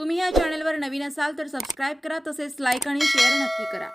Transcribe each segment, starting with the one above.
तुम्ही या चॅनलवर नवीन असाल तर सबस्क्राईब करा तसेच लाईक आणि शेअर नक्की करा.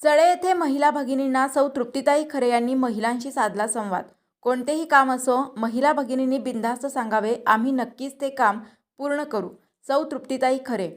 चळे येथे महिला भगिनींना सौ तृप्तीताई खरे यांनी महिलांशी साधला संवाद. कोणतेही काम असो महिला भगिनींनी बिनधास्त सांगावे आम्ही नक्कीच ते काम पूर्ण करू सौ तृप्तीताई खरे.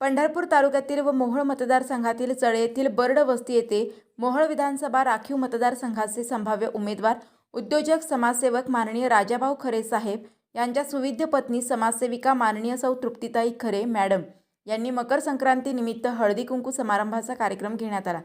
पंढरपूर तालुक्यातील व मोहोळ मतदारसंघातील चळे येथील बर्ड वस्ती येथे मोहोळ विधानसभा राखीव मतदारसंघाचे संभाव्य उमेदवार उद्योजक समाजसेवक माननीय राजाभाऊ खरे साहेब यांच्या सुविध्य पत्नी समाजसेविका माननीय सौ तृप्तीताई खरे मॅडम यांनी मकर संक्रांतीनिमित्त हळदी कुंकू समारंभाचा कार्यक्रम घेण्यात आला.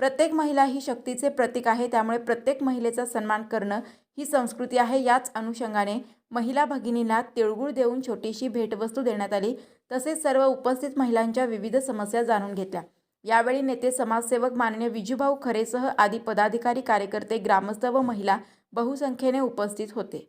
प्रत्येक महिला ही शक्तीचे प्रतीक आहे त्यामुळे प्रत्येक महिलेचा सन्मान करणं ही संस्कृती आहे. याच अनुषंगाने महिला भगिनींना तिळगुळ देऊन छोटीशी भेटवस्तू देण्यात आली. तसेच सर्व उपस्थित महिलांच्या विविध समस्या जाणून घेतल्या. यावेळी नेते समाजसेवक माननीय विजूभाऊ खरेसह आदी पदाधिकारी कार्यकर्ते ग्रामस्थ व महिला बहुसंख्येने उपस्थित होते.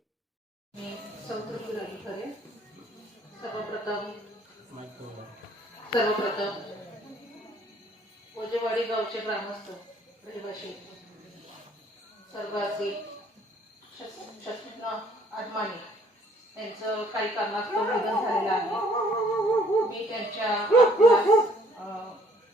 मी संतोषी राणी खरे सर्वप्रथम सर्वप्रथम ओजेवाडी गावचे ग्रामस्थ रहिवाशी सर्वासी शस्त्रज्ञ आडमाणी त्यांचं काही कारणास्तव निधन झालेलं आहे. मी त्यांच्या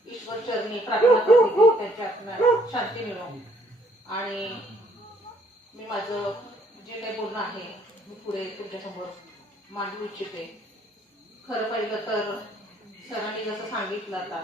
ईश्वर चरणी प्रार्थना करते की त्यांच्या आत्म्यास शांती मिळो. आणि मी माझं जे काही बोलणं आहे मी पुढे तुमच्यासमोर मांडू इच्छिते. खरं पाहिलं तर सरांनी जसं सांगितलं आता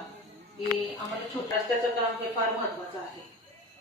की आम्हाला छोट्या रस्त्याचं काम हे फार महत्त्वाचं आहे.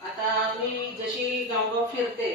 आता मी जशी गावगाव फिरते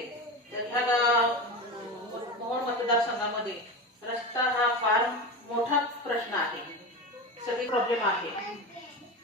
तर ह्या मोहोळ मतदारसंघामध्ये रस्ता हा फार मोठा प्रश्न आहे. सगळी प्रॉब्लेम आहे.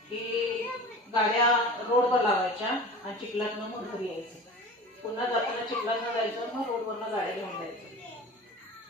की गाड्या रोडवर लावायच्या आणि चिखलातनं मग घरी यायचं. पुन्हा जाताना चिखलातनं जायचं मग रोडवरनं गाड्या घेऊन जायचं.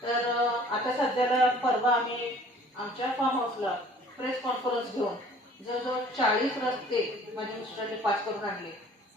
तर आता सध्याला परवा आम्ही आमच्या फार्म हाऊसला प्रेस कॉन्फरन्स घेऊन जवळजवळ चाळीस रस्ते माझ्या मिस्टरांनी पाच करून आणले.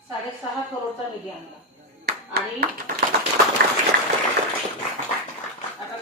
साडेसहा करोडचा निधी आणला. आणि आता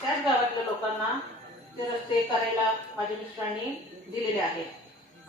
त्याच गावातल्या लोकांना ते रस्ते करायला माझ्या मिस्टरांनी दिलेले आहेत.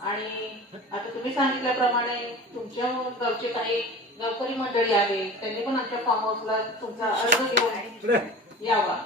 आणि आता तुम्ही सांगितल्याप्रमाणे तुमच्या गावचे काही गावकरी मंडळी आहे त्यांनी पण आमच्या फार्म हाऊसला तुमचा अर्ज घेऊन यावा.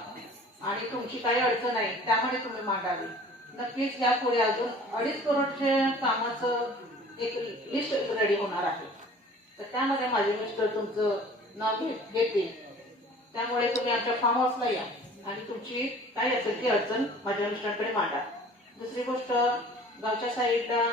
आणि तुमची काही अडचण आहे त्यामध्ये तुम्ही मांडावी. नक्कीच यापुढे अजून अडीच करोडच्या कामाचं एक लिस्ट रेडी होणार आहे. तर त्यामध्ये माझे मिस्टर तुमचं नाव घेत घेतील. त्यामुळे तुम्ही आमच्या फार्म हाऊसला या आणि तुमची काय असेल ती अडचण माझ्या मिस्टरांकडे मांडा. दुसरी गोष्ट गावच्या साईडला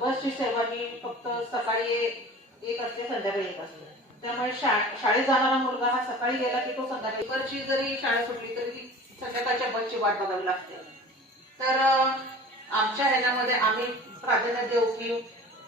बसची सेवा ही फक्त सकाळी एक असते संध्याकाळी एक असते. त्यामुळे शाळेत जाणारा मुलगा हा सकाळी गेला की तो संध्याकाळी. जरी शाळा सुटली तरी संध्याकाळच्या बसची वाट बघावी लागते. तर आमच्या ह्याच्यामध्ये आम्ही प्राधान्य देऊ की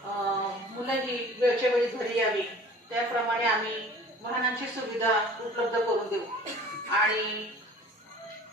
मुलं ही वेळच्या वेळी घरी यावी. त्याप्रमाणे आम्ही वाहनांची सुविधा उपलब्ध करून देऊ. आणि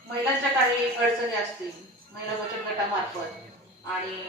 महिलांच्या काही अडचणी असतील महिला बचत गटामार्फत आणि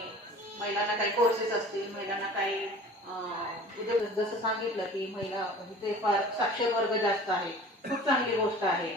महिलांना काही कोर्सेस असतील महिलांना काही जसं सांगितलं की महिला इथे फार साक्षर वर्ग जास्त आहे. खूप चांगली गोष्ट आहे.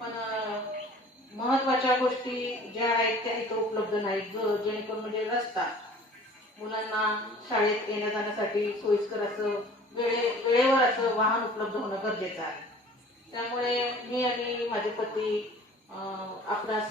पण महत्त्वाच्या गोष्टी ज्या आहेत त्या इथं उपलब्ध नाहीत. जो जेणेकरून म्हणजे रस्ता मुलांना शाळेत येण्या जाण्यासाठी सोयीस्कर असं वेळे वेळेवर असं वाहन उपलब्ध होणं गरजेचं आहे. त्यामुळे मी आणि माझे पती आपणास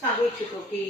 सांगू इच्छितो की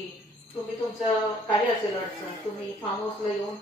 तुम्ही तुमचं कार्य असेल अडचण तुम्ही फार्म हाऊसला येऊन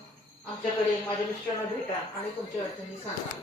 आमच्याकडे माझ्या मिस्टरांना भेटा आणि तुमच्या अडचणी सांगा.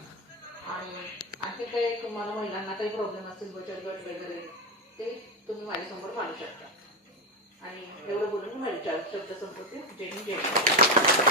आणि आणखी काही तुम्हाला महिलांना काही प्रॉब्लेम असतील बचत गट वगैरे ते तुम्ही माझ्यासमोर मांडू शकता. आणि एवढं बोलून माझे चार शब्द संपत्ती जय जय